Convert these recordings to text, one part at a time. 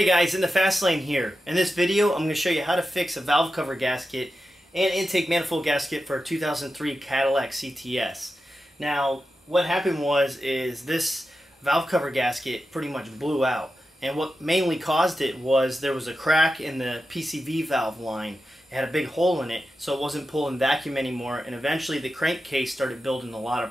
Hey guys, in the fast lane here. In this video, I'm going to show you how to fix a valve cover gasket and intake manifold gasket for a 2003 Cadillac CTS. Now, what happened was is this valve cover gasket pretty much blew out. And what mainly caused it was there was a crack in the PCV valve line. It had a big hole in it, so it wasn't pulling vacuum anymore. And eventually the crankcase started building a lot of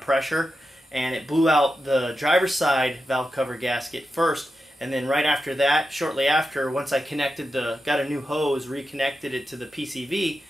pressure and it blew out the driver's side valve cover gasket first and then right after that, shortly after, once I connected the, got a new hose, reconnected it to the PCV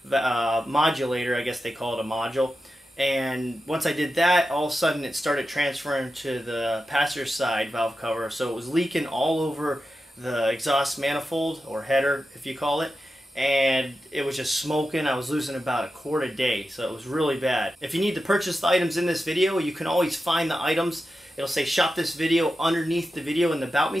uh, modulator, I guess they call it a module. And once I did that, all of a sudden it started transferring to the passenger side valve cover. So it was leaking all over the exhaust manifold or header, if you call it and it was just smoking. I was losing about a quart a day, so it was really bad. If you need to purchase the items in this video, you can always find the items. It'll say shop this video underneath the video in the about me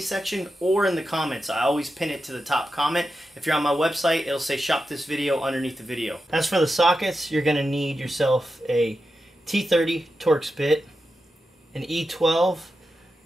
section or in the comments. I always pin it to the top comment. If you're on my website, it'll say shop this video underneath the video. As for the sockets, you're gonna need yourself a T30 Torx bit, an E12,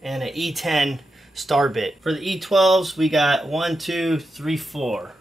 and an E10 star bit. For the E12s, we got one, two, three, four.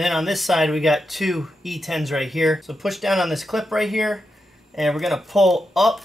Then on this side, we got two E10s right here. So push down on this clip right here, and we're gonna pull up.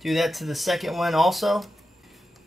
Do that to the second one also.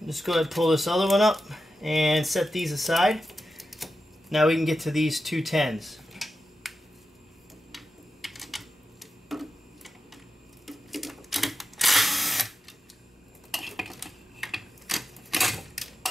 Just go ahead and pull this other one up and set these aside. Now we can get to these two 10s.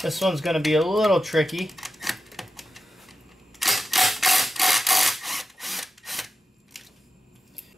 This one's going to be a little tricky.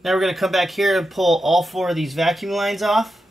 Now we're going to come back here and pull all four of these vacuum lines off.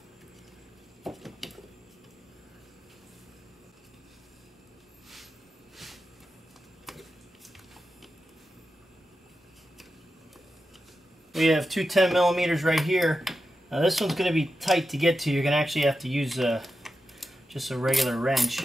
We have two 10 millimeters right here. Now this one's going to be tight to get to. You're going to actually have to use a, just a regular wrench.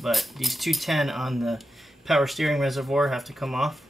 But these 210 on the power steering reservoir have to come off.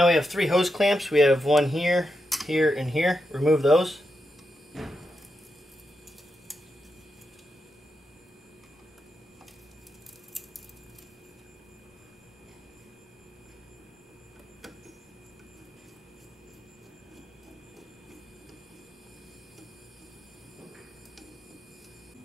Now we have three hose clamps. We have one here, here, and here. Remove those.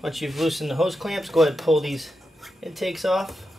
Once you've loosened the hose clamps, go ahead and pull these intakes off.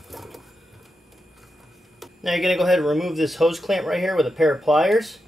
Now you're going to go ahead and remove this hose clamp right here with a pair of pliers.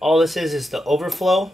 All this is is the overflow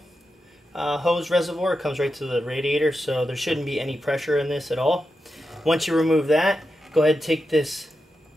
uh, hose reservoir. It comes right to the radiator, so there shouldn't be any pressure in this at all. Once you remove that, go ahead and take this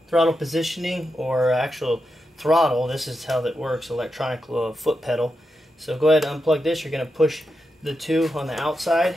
throttle positioning or actual throttle. This is how that works, electronic foot pedal. So go ahead and unplug this. You're going to push the two on the outside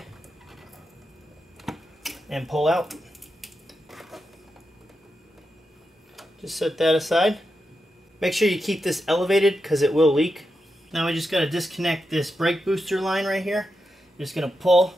and pull out. Just set that aside. Make sure you keep this elevated because it will leak. Now we just got to disconnect this brake booster line right here. Just going to pull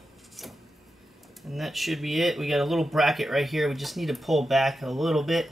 and that should be it. We got a little bracket right here. We just need to pull back a little bit.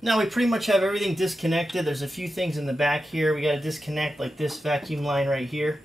Now we pretty much have everything disconnected. There's a few things in the back here. We got to disconnect like this vacuum line right here.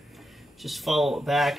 Just follow it back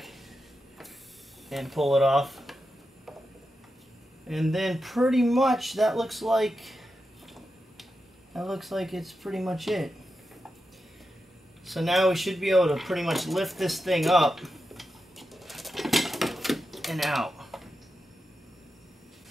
and pull it off. And then pretty much that looks like that looks like it's pretty much it. So now we should be able to pretty much lift this thing up and out.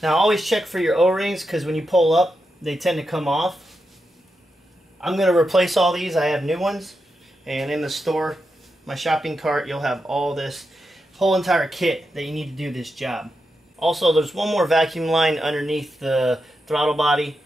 Now always check for your O-rings because when you pull up they tend to come off. I'm going to replace all these. I have new ones. And in the store, my shopping cart, you'll have all this whole entire kit that you need to do this job. Also, there's one more vacuum line underneath the throttle body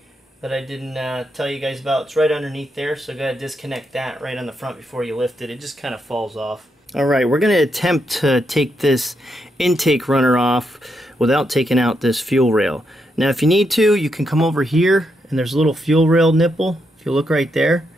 that I didn't uh, tell you guys about. It's right underneath there, so go ahead disconnect that right on the front before you lift it. It just kind of falls off. Alright, we're going to attempt to take this intake runner off without taking out this fuel rail. Now if you need to, you can come over here and there's a little fuel rail nipple. If you look right there,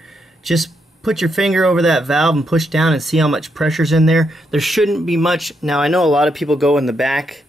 just put your finger over that valve and push down and see how much pressure's in there. There shouldn't be much. Now I know a lot of people go in the back,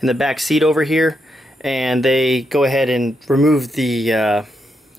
in the back seat over here, and they go ahead and remove the, uh,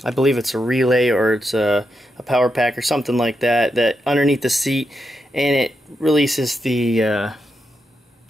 I believe it's a relay or it's a, a, power pack or something like that, that underneath the seat, and it releases the, uh,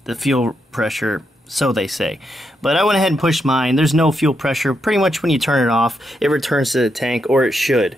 the fuel pressure so they say. But I went ahead and pushed mine. There's no fuel pressure. Pretty much when you turn it off, it returns to the tank, or it should.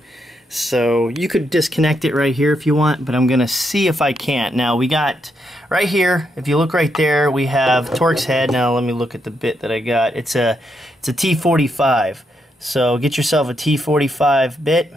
So you could disconnect it right here if you want, but I'm to see if I can't. Now we got right here, if you look right there, we have Torx head. Now let me look at the bit that I got. It's a it's a T45. So get yourself a T45 bit.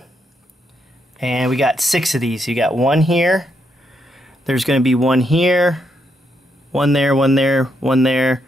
And we got six of these. You got one here. There's going to be one here. One there, one there, one there,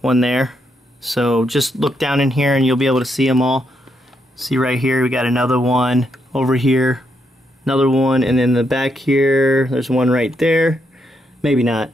one there. So just look down in here and you'll be able to see them all. See right here, we got another one over here, another one, and then the back here, there's one right there. Maybe not.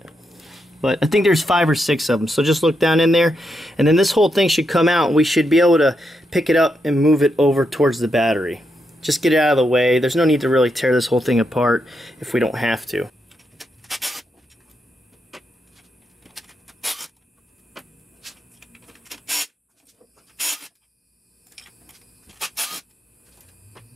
But I think there's five or six of them. So just look down in there. And then this whole thing should come out. We should be able to pick it up and move it over towards the battery. Just get it out of the way. There's no need to really tear this whole thing apart if we don't have to.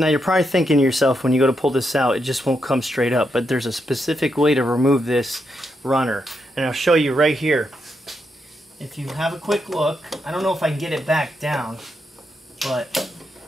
Now you're probably thinking to yourself when you go to pull this out, it just won't come straight up, but there's a specific way to remove this runner. And I'll show you right here. If you have a quick look, I don't know if I can get it back down, but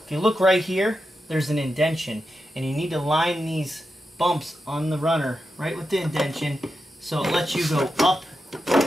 if you look right here, there's an indention. And you need to line these bumps on the runner right with the indention so it lets you go up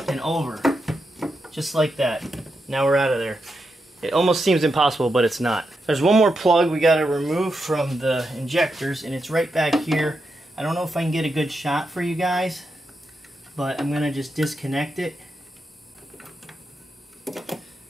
and over. Just like that. Now we're out of there. It almost seems impossible, but it's not. There's one more plug we got to remove from the injectors, and it's right back here. I don't know if I can get a good shot for you guys, but I'm going to just disconnect it.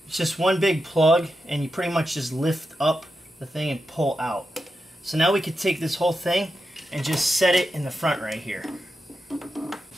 It's just one big plug, and you pretty much just lift up the thing and pull out. So now we could take this whole thing and just set it in the front right here.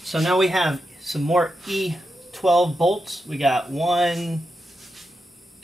So now we have some more E12 bolts. We got one,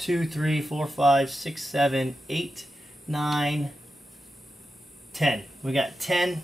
two, three, four, five, six, seven, eight, nine, ten. We got 10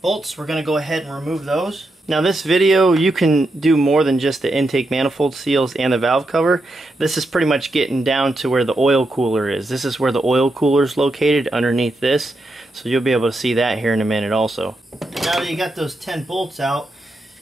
bolts. We're going to go ahead and remove those. Now this video, you can do more than just the intake manifold seals and the valve cover. This is pretty much getting down to where the oil cooler is. This is where the oil cooler is located underneath this. So you'll be able to see that here in a minute also. Now that you got those 10 bolts out,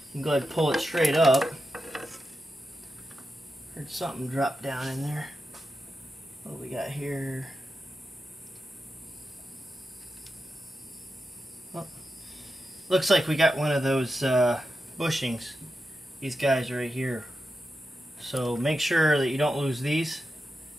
you can go ahead and pull it straight up. Heard something drop down in there. What we got here? Well, looks like we got one of those uh, bushings. These guys right here. So make sure that you don't lose these.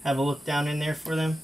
Have a look down in there for them.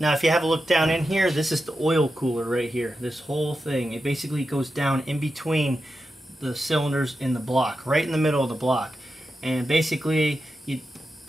Now if you have a look down in here, this is the oil cooler right here. This whole thing. It basically goes down in between the cylinders in the block. Right in the middle of the block. And basically you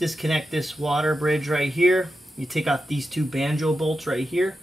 disconnect this water bridge right here. You take off these two banjo bolts right here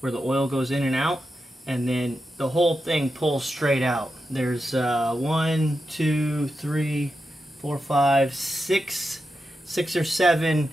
where the oil goes in and out and then the whole thing pulls straight out. There's uh, one, two, three, four, five, six, six or seven,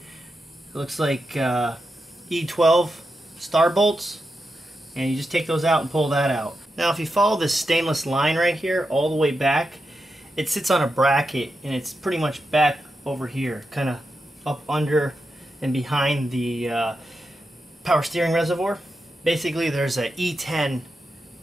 looks like uh, E12 star bolts and you just take those out and pull that out. Now if you follow this stainless line right here all the way back, it sits on a bracket and it's pretty much back over here, kind of up under and behind the uh, power steering reservoir. Basically, there's a E10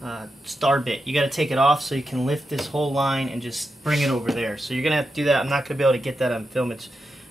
uh, star bit. You got to take it off so you can lift this whole line and just bring it over there. So you're to have to do that. I'm not to be able to get that on film. It's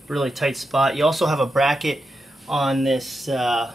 really tight spot. You also have a bracket on this uh,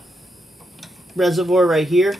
reservoir right here.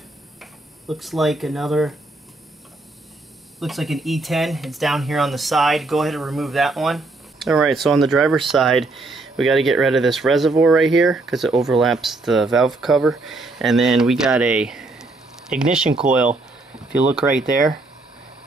Looks like another, looks like an E10. It's down here on the side. Go ahead and remove that one. Alright, so on the driver's side, we got to get rid of this reservoir right here because it overlaps the valve cover. And then we got a ignition coil. If you look right there,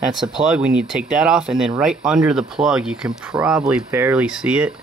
that's a plug. We need to take that off. And then right under the plug, you can probably barely see it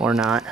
or not.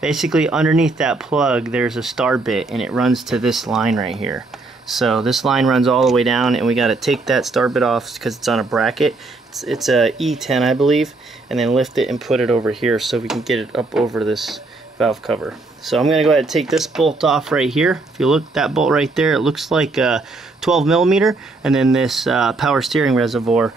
Basically, underneath that plug, there's a star bit and it runs to this line right here. So this line runs all the way down and we got to take that star bit off because it's on a bracket. It's, it's a E10 I believe and then lift it and put it over here so we can get it up over this valve cover. So I'm going to go ahead and take this bolt off right here. If you look that bolt right there, it looks like a 12 millimeter and then this uh, power steering reservoir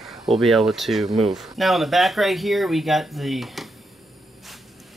will be able to move. Now on the back right here we got the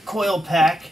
coil pack.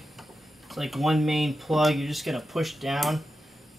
It's like one main plug. You're just going to push down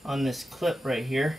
on this clip right here.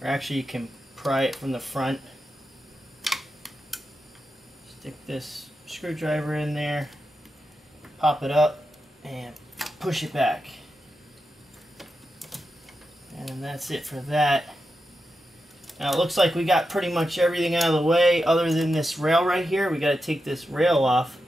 Or actually you can pry it from the front. Stick this screwdriver in there, pop it up, and push it back. And that's it for that. Now it looks like we got pretty much everything out of the way other than this rail right here. We got to take this rail off.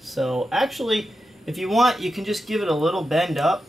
So actually, if you want, you can just give it a little bend up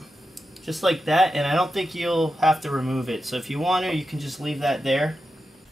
just like that and I don't think you'll have to remove it so if you want to you can just leave that there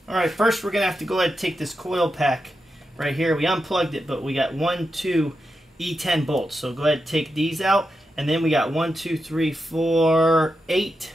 alright first we're gonna have to go ahead and take this coil pack right here we unplugged it but we got one two E10 bolts so go ahead take these out and then we got one two three four eight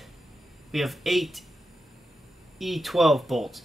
we have eight E12 bolts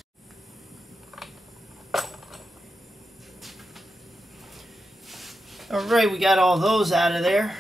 Alright, we got all those out of there.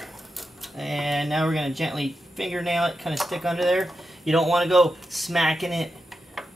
And now we're going to gently fingernail it, kind of stick under there. You don't want to go smacking it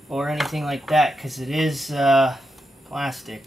or anything like that because it is uh, plastic.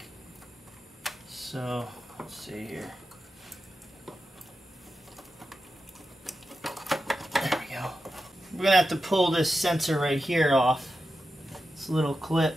So, let's see here. There we go. We're to have to pull this sensor right here off. This little clip.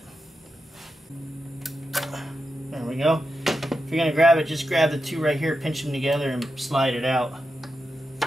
There we go. If you're to grab it, just grab the two right here, pinch them together, and slide it out.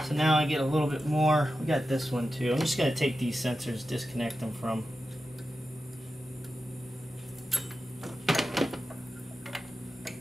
So now I get a little bit more. We got this one too. I'm just to take these sensors, disconnect them from.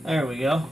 There we go.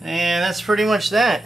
And that's pretty much that.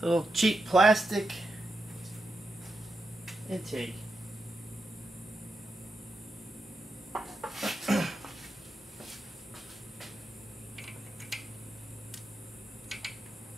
Little cheap plastic intake.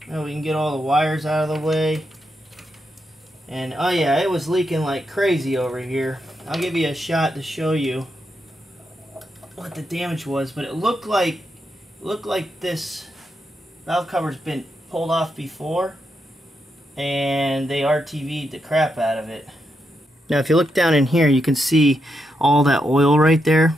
Now we can get all the wires out of the way. And oh yeah, it was leaking like crazy over here. I'll give you a shot to show you what the damage was, but it looked like looked like this valve cover's been pulled off before and they RTV'd the crap out of it. Now if you look down in here you can see all that oil right there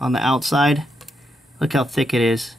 on the outside. Look how thick it is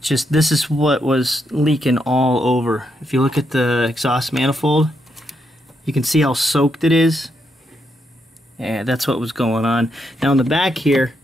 just this is what was leaking all over. If you look at the exhaust manifold, you can see how soaked it is. Yeah, that's what was going on. Now in the back here,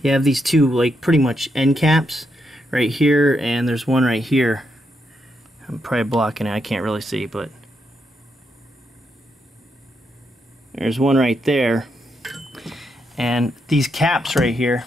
you have these two like pretty much end caps right here and there's one right here. I'm probably blocking it, I can't really see, but there's one right there. And these caps right here,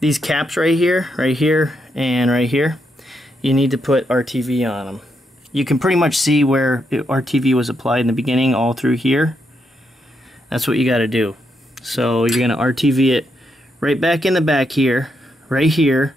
these caps right here, right here, and right here, you need to put RTV on them. You can pretty much see where RTV was applied in the beginning all through here. That's what you got to do. So you're going to RTV it right back in the back here, right here,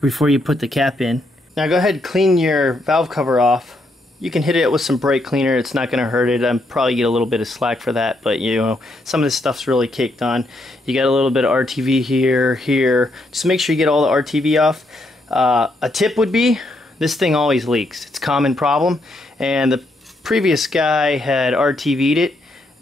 before you put the cap in. Now go ahead and clean your valve cover off you can hit it with some brake cleaner. It's not going to hurt it. I'm probably get a little bit of slack for that, but you know, some of this stuff's really caked on. You got a little bit of RTV here, here. Just make sure you get all the RTV off. Uh, a tip would be, this thing always leaks. It's a common problem, and the previous guy had RTV'd it,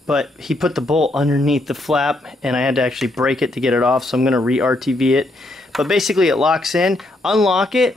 but he put the bolt underneath the flap, and I had to actually break it to get it off, so I'm going to re-RTV it. But basically it locks in. Unlock it,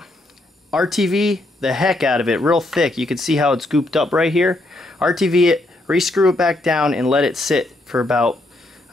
RTV the heck out of it real thick. You can see how it's scooped up right here. RTV it, rescrew it back down, and let it sit for about,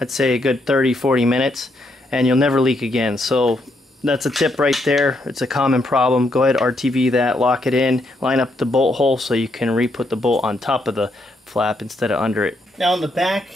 I'd say, a good 30 40 minutes, and you'll never leak again. So that's a tip right there. It's a common problem. Go ahead, RTV that, lock it in, line up the bolt hole so you can re-put the bolt on top of the flap instead of under it. Now on the back,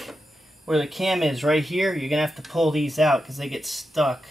where the cam is right here, you're going to have to pull these out because they get stuck.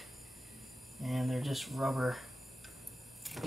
And they're just rubber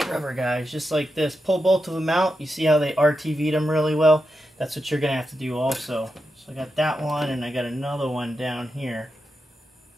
rubber guys, just like this. Pull both of them out. You see how they RTV'd them really well? That's what you're going to have to do also. So I got that one, and I got another one down here.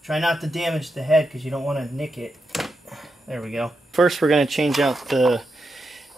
Try not to damage the head because you don't want to nick it. There we go. First we're going to change out the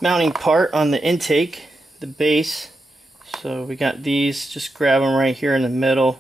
mounting part on the intake, the base. So we got these, just grab them right here in the middle.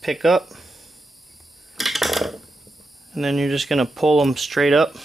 Pick up. And then you're just going to pull them straight up.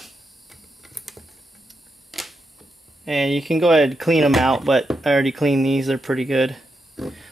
And you can go ahead and clean them out, but I already cleaned these, they're pretty good.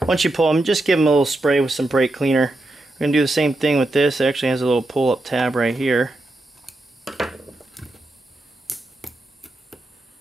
Once you pull them, just give them a little spray with some brake cleaner. We're going to do the same thing with this. It actually has a little pull-up tab right here.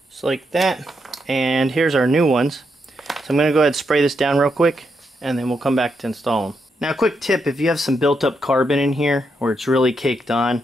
Just like that. And here's our new ones. So I'm going to go ahead and spray this down real quick, and then we'll come back to install them. Now, quick tip, if you have some built-up carbon in here, or it's really caked on,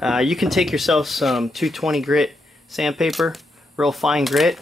uh, you can take yourself some 220 grit sandpaper, real fine grit,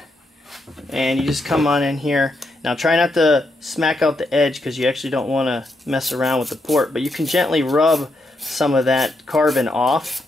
and you just come on in here now try not to smack out the edge because you actually don't want to mess around with the port, but you can gently rub some of that carbon off.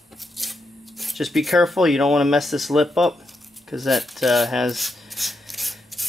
Just be careful, you don't want to mess this lip up because that uh, has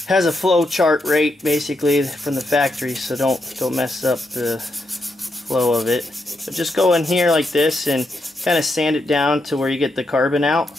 has a flow chart rate basically from the factory, so don't don't mess up the flow of it. But just go in here like this and kind of sand it down to where you get the carbon out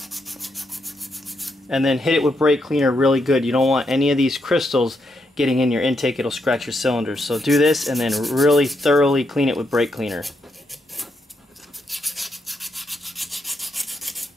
and then hit it with brake cleaner really good. You don't want any of these crystals getting in your intake, it'll scratch your cylinders. So do this and then really thoroughly clean it with brake cleaner.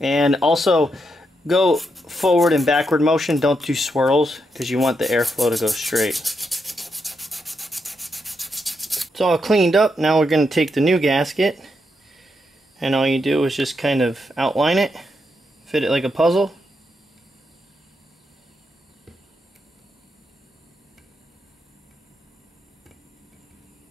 And also go forward and backward motion, don't do swirls because you want the airflow to go straight. It's all cleaned up, now we're going to take the new gasket and all you do is just kind of outline it, fit it like a puzzle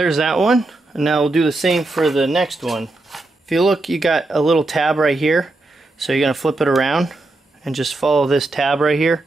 There's that one. And now we'll do the same for the next one. If you look, you got a little tab right here. So you're going to flip it around and just follow this tab right here.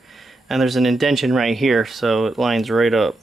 And there's an indentation right here, so it lines right up.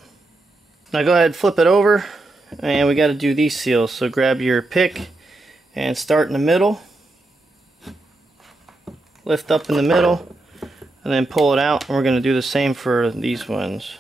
Now go ahead, and flip it over, and we got to do these seals. So grab your pick and start in the middle. Lift up in the middle, and then pull it out. And we're going to do the same for these ones.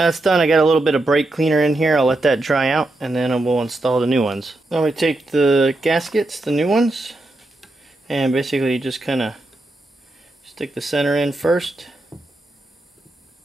Uh, That's done. I got a little bit of brake cleaner in here. I'll let that dry out and then we'll install the new ones. Now we take the gaskets, the new ones, and basically just kind of stick the center in first,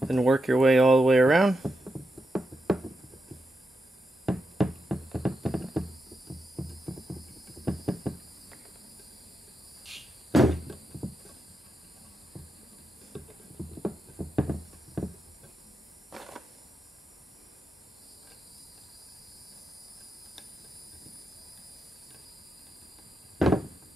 then work your way all the way around.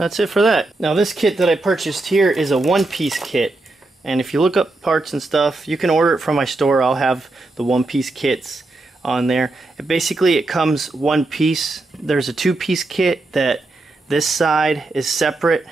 That's it for that. Now this kit that I purchased here is a one-piece kit. And if you look up parts and stuff, you can order it from my store. I'll have the one-piece kits on there. It basically, it comes one piece. There's a two-piece kit that this side is separate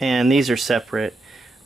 and these are separate.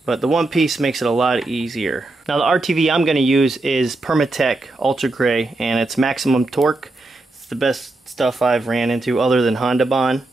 But the one piece makes it a lot easier. Now the RTV I'm going to use is Permatex Ultra Gray and it's maximum torque. It's the best stuff I've ran into other than Honda Bond.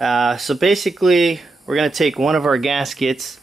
Uh, so basically, we're going to take one of our gaskets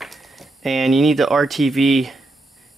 and you need the RTV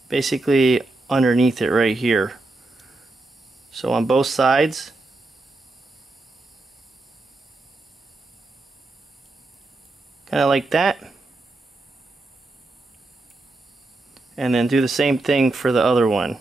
basically underneath it right here. So on both sides, kind of like that. and then do the same thing for the other one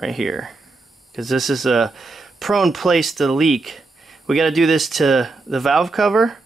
right here because this is a prone place to leak we got to do this to the valve cover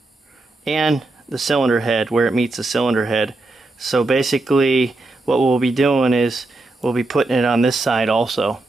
and the cylinder head where it meets the cylinder head. So basically what we'll be doing is we'll be putting it on this side also.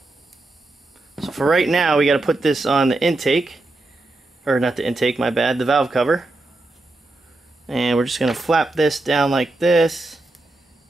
So for right now we got to put this on the intake or not the intake my bad the valve cover. And we're just going to flap this down like this.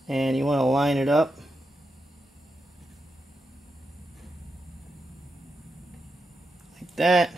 And you want to line it up. Like that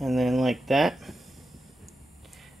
and then like that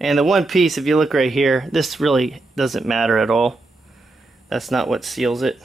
and the one piece if you look right here this really doesn't matter at all that's not what seals it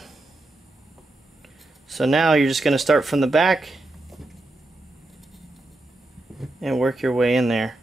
so now you're just going to start from the back and work your way in there.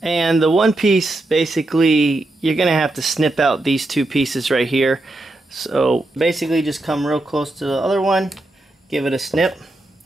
And the one piece, basically, you're going to have to snip out these two pieces right here. So basically just come real close to the other one, give it a snip.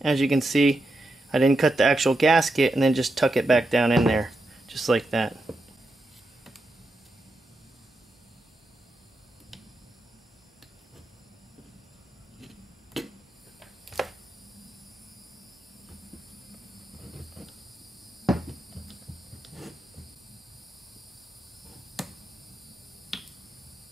As you can see, I didn't cut the actual gasket and then just tuck it back down in there, just like that.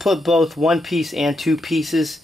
Put both one piece and two pieces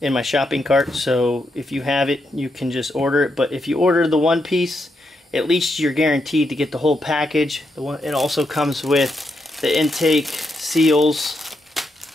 in my shopping cart so if you have it you can just order it. But if you order the one piece at least you're guaranteed to get the whole package. The one it also comes with the intake seals.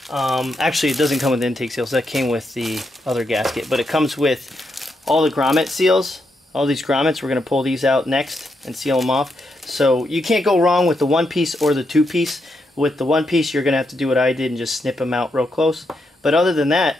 Um, actually it doesn't come with intake seals. That came with the other gasket but it comes with all the grommet seals. All these grommets we're going to pull these out next and seal them off. So you can't go wrong with the one piece or the two piece with the one piece, you're going to have to do what I did and just snip them out real close. But other than that,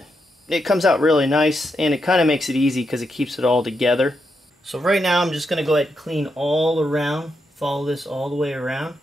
it comes out really nice and it kind of makes it easy because it keeps it all together. So right now I'm just going to go ahead and clean all around, follow this all the way around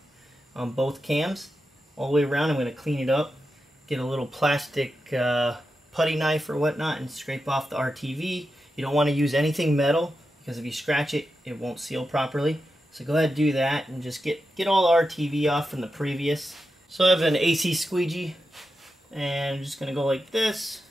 on both cams. All the way around I'm going to clean it up, get a little plastic uh, putty knife or whatnot and scrape off the RTV. You don't want to use anything metal because if you scratch it, it won't seal properly. So go ahead and do that and just get, get all the RTV off from the previous. So I have an AC squeegee and I'm just going to go like this.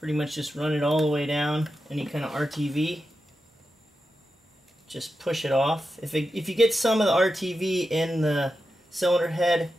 Pretty much just run it all the way down, any kind of RTV. Just push it off. If, it, if you get some of the RTV in the cylinder head,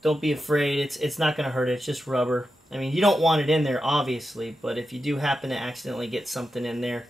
don't be afraid. It's, it's not going to hurt it. It's just rubber. I mean, you don't want it in there, obviously, but if you do happen to accidentally get something in there,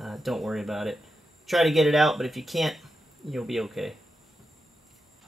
uh, don't worry about it try to get it out, but if you can't, you'll be okay.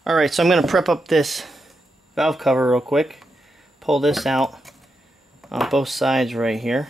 Alright, so I'm going to prep up this valve cover real quick. Pull this out on both sides right here.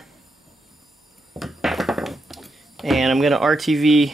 And I'm going to RTV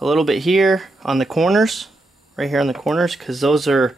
a little bit here on the corners, right here on the corners, because those are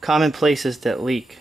common places that leak.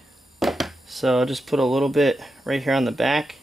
So I'll just put a little bit right here on the back,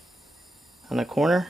on the corner.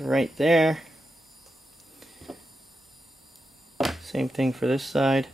So right there. Same thing for this side.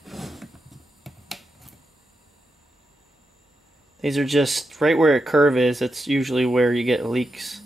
These are just right where a curve is. That's usually where you get leaks.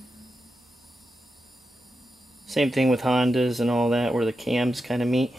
Same thing with Hondas and all that, where the cams kind of meet.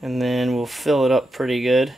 And then we'll fill it up pretty good.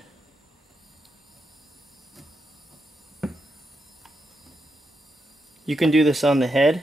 You can do this on the head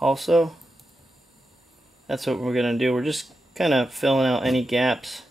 also. That's what we're going to do. We're just kind of filling out any gaps.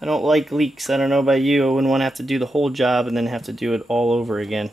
I don't like leaks. I don't know about you. I wouldn't want to have to do the whole job and then have to do it all over again.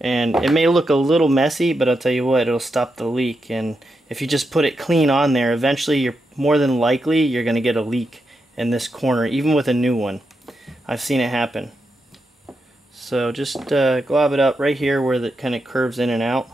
And it may look a little messy, but I'll tell you what, it'll stop the leak. And if you just put it clean on there, eventually you're more than likely you're going to get a leak in this corner, even with a new one. I've seen it happen. So just uh, glob it up right here where it kind of curves in and out.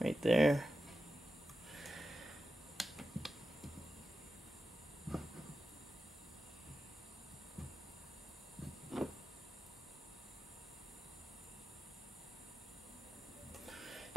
Right there.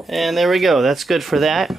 And there we go. That's good for that.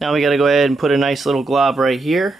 Now we got to go ahead and put a nice little glob right here.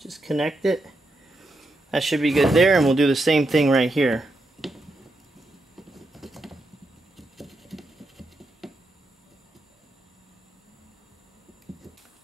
Just connect it. That should be good there and we'll do the same thing right here.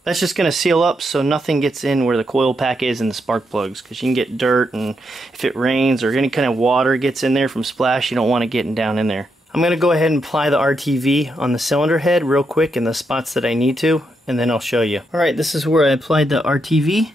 That's just going to seal up so nothing gets in where the coil pack is and the spark plugs because you can get dirt and if it rains or any kind of water gets in there from splash you don't want it getting down in there. I'm going to go ahead and apply the RTV on the cylinder head real quick in the spots that I need to and then I'll show you. Alright this is where I applied the RTV.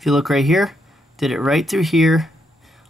If you look right here, did it right through here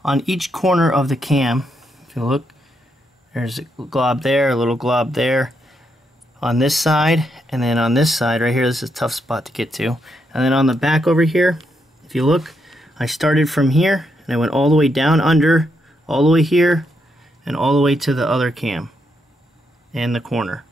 on each corner of the cam. If you look, there's a glob there, a little glob there on this side and then on this side right here this is a tough spot to get to. And then on the back over here if you look I started from here and I went all the way down under all the way here and all the way to the other cam and the corner.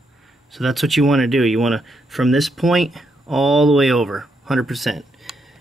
So that's what you want to do. You want to from this point all the way over 100%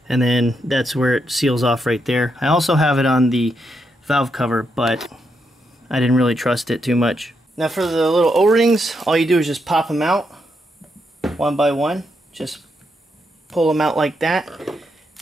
and then that's where it seals off right there. I also have it on the valve cover but I didn't really trust it too much now for the little O-rings, all you do is just pop them out one by one. Just pull them out like that.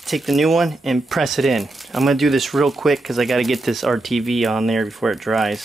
Take the new one and press it in. I'm going to do this real quick because I got to get this RTV on there before it dries.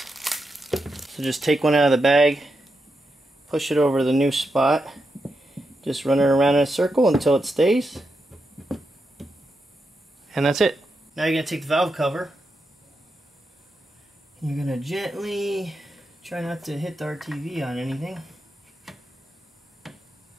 So just take one out of the bag, push it over the new spot. Just run it around in a circle until it stays. And that's it. Now you're going to take the valve cover. You're going to gently Try not to hit the RTV on anything.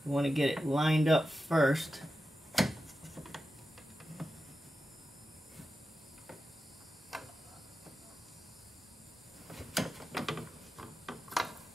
You want to get it lined up first.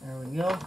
There we go.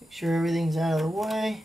Make sure everything's out of the way.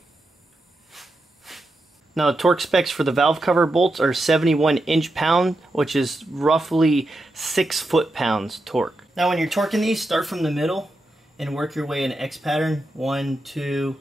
Now the torque specs for the valve cover bolts are 71 inch pound, which is roughly 6 foot pounds torque. Now when you're torquing these, start from the middle and work your way in X pattern. One, two,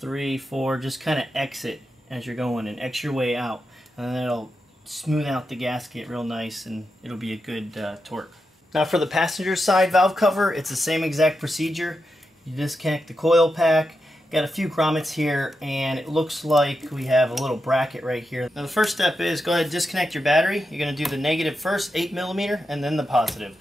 three, four. Just kind of exit as you're going and X your way out. And then it'll smooth out the gasket real nice and it'll be a good uh, torque. Now for the passenger side valve cover, it's the same exact procedure. You disconnect the coil pack, Got a few grommets here and it looks like we have a little bracket right here. Now the first step is go ahead and disconnect your battery. You're going to do the negative first, 8 millimeter, and then the positive.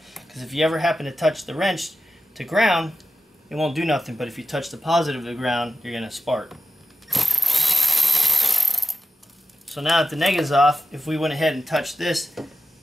Because if you ever happen to touch the wrench to ground, it won't do nothing. But if you touch the positive to ground, you're going to spark. So now that the negative's off, if we went ahead and touched this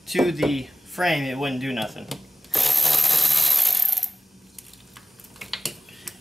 to the frame, it wouldn't do nothing.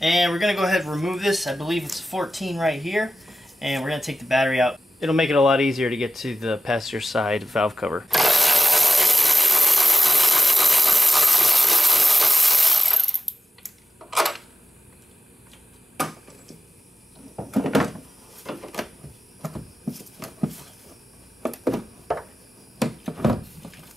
And we're going to go ahead and remove this. I believe it's 14 right here. And we're going to take the battery out. It'll make it a lot easier to get to the passenger side valve cover.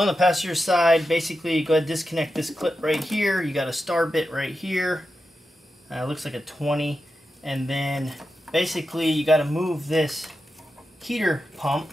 On the passenger side, basically go ahead and disconnect this clip right here. You got a star bit right here. Uh, looks like a 20. And then basically you got to move this heater pump.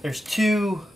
There's two,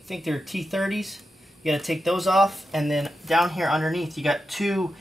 I think they're T30s. You got to take those off. And then down here underneath you got two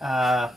uh,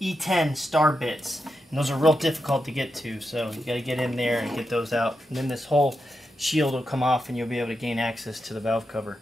E10 star bits. And those are real difficult to get to. So you got to get in there and get those out. And then this whole shield will come off and you'll be able to gain access to the valve cover.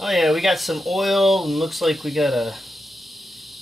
Oh yeah, we got some oil and looks like we got a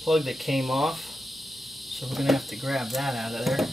plug that came off. So we're going to have to grab that out of there.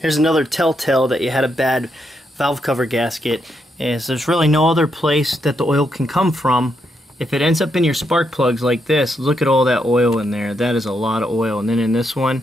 Here's another telltale that you had a bad valve cover gasket is there's really no other place that the oil can come from if it ends up in your spark plugs like this, look at all that oil in there. That is a lot of oil. And then in this one,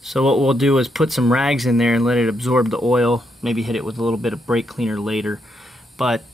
so what we'll do is put some rags in there and let it absorb the oil. Maybe hit it with a little bit of brake cleaner later. But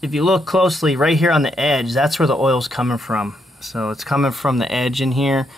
if you look closely, right here on the edge, that's where the oil's coming from. So it's coming from the edge in here.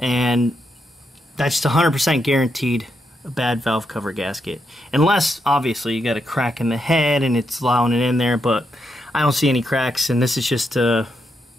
And that's just 100% guaranteed a bad valve cover gasket. Unless, obviously, you got a crack in the head and it's allowing it in there, but I don't see any cracks, and this is just a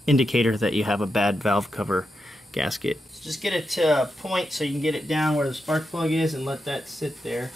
indicator that you have a bad valve cover gasket. So just get it to a point so you can get it down where the spark plug is and let that sit there.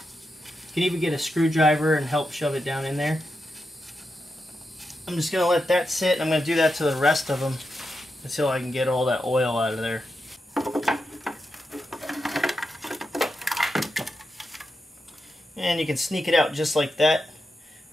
You can even get a screwdriver and help shove it down in there. I'm just going to let that sit. I'm going to do that to the rest of them until I can get all that oil out of there. And you can sneak it out just like that.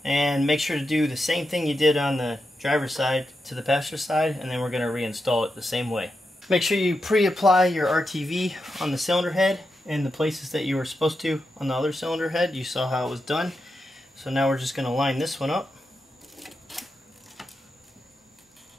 And make sure to do the same thing you did on the driver's side to the passenger side. And then we're going to reinstall it the same way. Make sure you pre-apply your RTV on the cylinder head in the places that you were supposed to on the other cylinder head. You saw how it was done. So now we're just going to line this one up.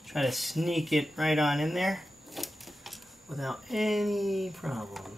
Try to sneak it right on in there without any problems.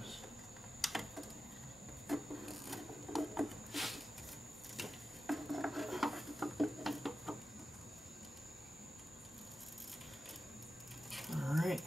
Alright,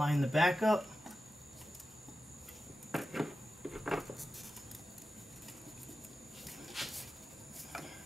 line the back up.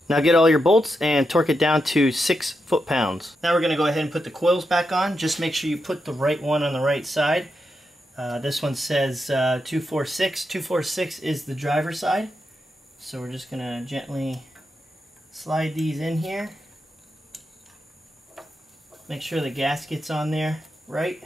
Now get all your bolts and torque it down to 6 foot-pounds. Now we're going to go ahead and put the coils back on. Just make sure you put the right one on the right side. Uh, this one says uh, 246. 246 is the driver side. So we're just going to gently slide these in here. Make sure the gasket's on there right.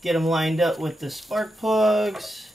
Get them lined up with the spark plugs.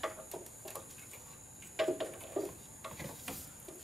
The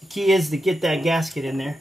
key is to get that gasket in there.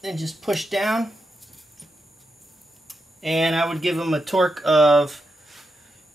Then just push down. And I would give them a torque of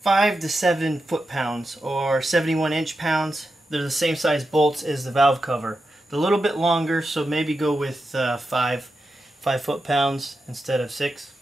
5 to 7 foot-pounds or 71 inch-pounds. They're the same size bolts as the valve cover. They're a little bit longer, so maybe go with uh, 5, 5 foot-pounds instead of 6.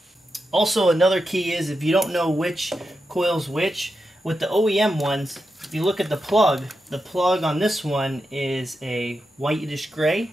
Also, another key is if you don't know which coil's which, with the OEM ones, if you look at the plug, the plug on this one is a whitish gray,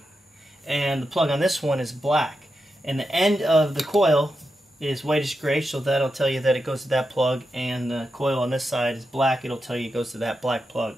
and the plug on this one is black. And the end of the coil is whitish gray, so that'll tell you that it goes to that plug, and the coil on this side is black, it'll tell you it goes to that black plug.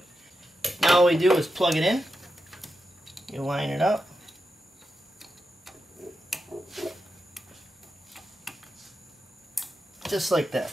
Now all we do is plug it in, you line it up, just like that.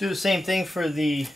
Do the same thing for the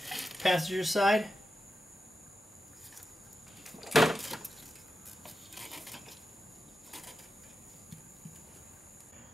passenger side.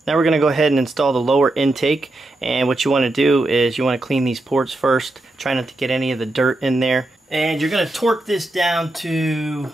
Now we're going to go ahead and install the lower intake and what you want to do is you want to clean these ports first. Try not to get any of the dirt in there. And you're going to torque this down to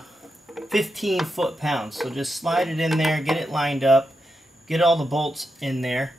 15 foot-pounds. So just slide it in there, get it lined up, get all the bolts in there,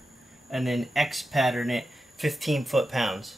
and then X pattern it 15 foot-pounds.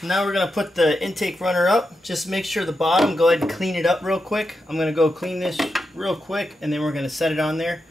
So now we're going to put the intake runner up. Just make sure the bottom, go ahead and clean it up real quick. I'm going to go clean this real quick and then we're going to set it on there.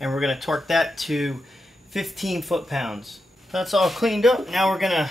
And we're going to torque that to 15 foot-pounds. That's all cleaned up. Now we're going to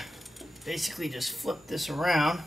basically just flip this around.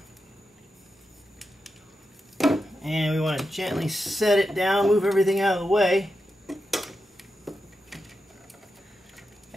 And we want to gently set it down, move everything out of the way.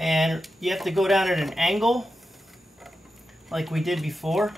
And you have to go down at an angle like we did before.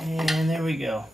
And there we go.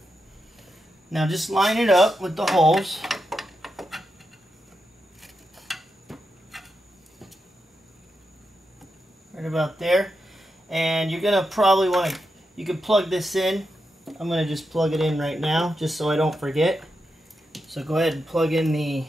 Now just line it up with the holes. right about there. And you're going to probably want to, you can plug this in. I'm going to just plug it in right now, just so I don't forget. So go ahead and plug in the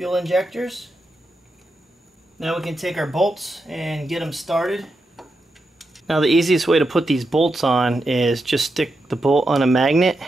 fuel injectors. Now we can take our bolts and get them started. Now the easiest way to put these bolts on is just stick the bolt on a magnet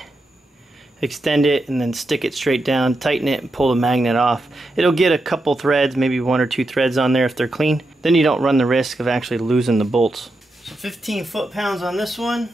extend it and then stick it straight down, tighten it and pull the magnet off. It'll get a couple threads, maybe one or two threads on there if they're clean. Then you don't run the risk of actually losing the bolts. So 15 foot-pounds on this one.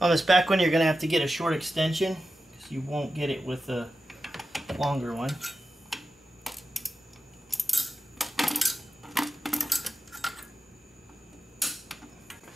On this back one you're going to have to get a short extension because you won't get it with a longer one.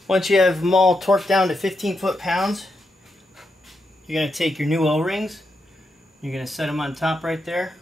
Once you have them all torqued down to 15 foot-pounds, you're going to take your new O-rings. You're going to set them on top right there.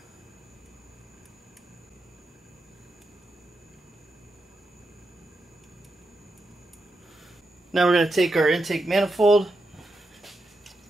Now we're going to take our intake manifold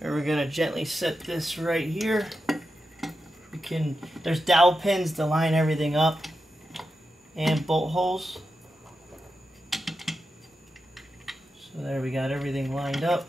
and we're going to gently set this right here. We can, there's dowel pins to line everything up and bolt holes. So there we got everything lined up.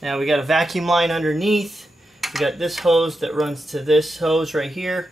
Now we got a vacuum line underneath. We got this hose that runs to this hose right here.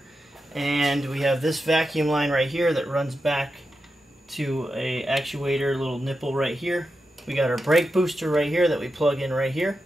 And we have this vacuum line right here that runs back to a actuator little nipple right here. We got our brake booster right here that we plug in right here.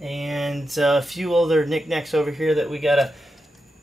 And uh, a few other knickknacks over here that we gotta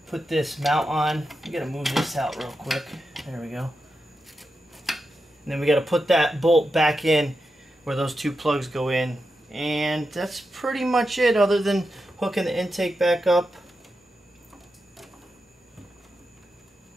put this mount on. We gotta move this out real quick. There we go. And then we gotta put that bolt back in where those two plugs go in. And that's pretty much it other than hooking the intake back up.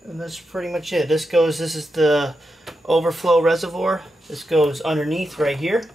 And that's pretty much it. This goes, this is the overflow reservoir. This goes underneath right here.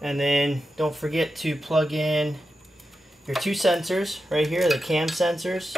And then don't forget to plug in your two sensors right here, the cam sensors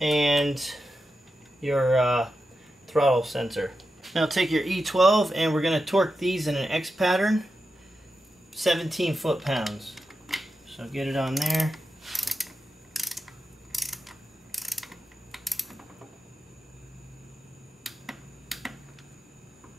and your uh, throttle sensor. Now take your E12 and we're going to torque these in an X pattern, 17 foot-pounds. So get it on there.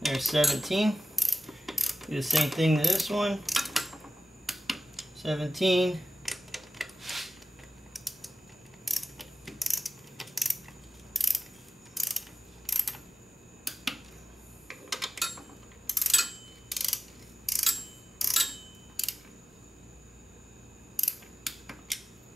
There's 17. Do the same thing to this one. 17.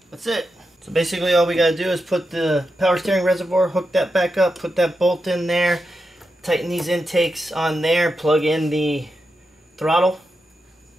That's it. So basically all we gotta do is put the power steering reservoir, hook that back up, put that bolt in there, tighten these intakes on there, plug in the throttle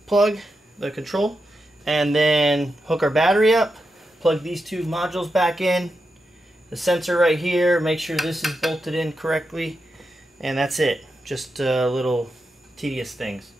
plug, the control, and then hook our battery up, plug these two modules back in, the sensor right here, make sure this is bolted in correctly, and that's it. Just uh, little tedious things.